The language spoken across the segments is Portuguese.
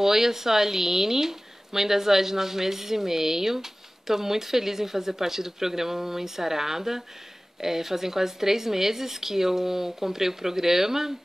Oi, eu sou a Aline, mãe da Zoe de 9 meses e meio. Estou muito feliz em fazer parte do programa Mamãe Sarada. É, fazem quase três meses que eu comprei o programa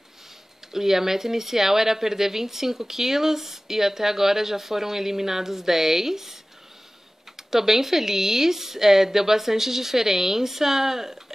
e a meta inicial era perder 25 quilos e até agora já foram eliminados 10. Tô bem feliz, é, deu bastante diferença,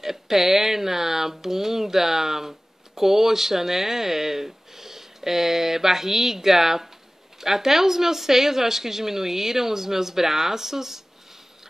é, perna, bunda, coxa, né, é, barriga, até os meus seios eu acho que diminuíram, os meus braços.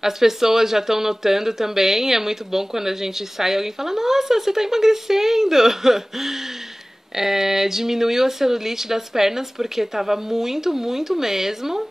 As pessoas já estão notando também. É muito bom quando a gente sai e alguém fala: Nossa, você está emagrecendo! É, diminuiu a celulite das pernas porque estava muito, muito mesmo.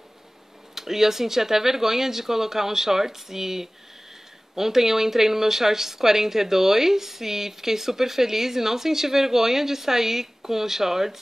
E eu senti até vergonha de colocar um shorts. E ontem eu entrei no meu shorts 42 e fiquei super feliz e não senti vergonha de sair com os shorts.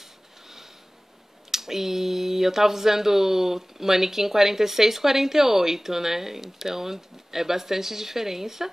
E eu tava usando manequim 46, 48, né? Então é bastante diferença.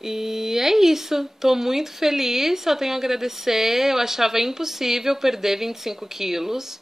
E é isso. Tô muito feliz, só tenho a agradecer. Eu achava impossível perder 25 quilos.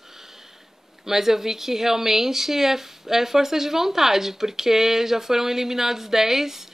Mas eu vi que realmente é, é força de vontade, porque já foram eliminados 10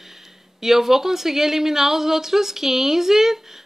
e eu vou conseguir eliminar os outros 15.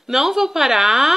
Não vou parar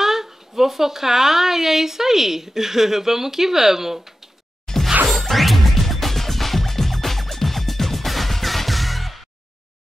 vou focar e é isso aí. vamos que vamos.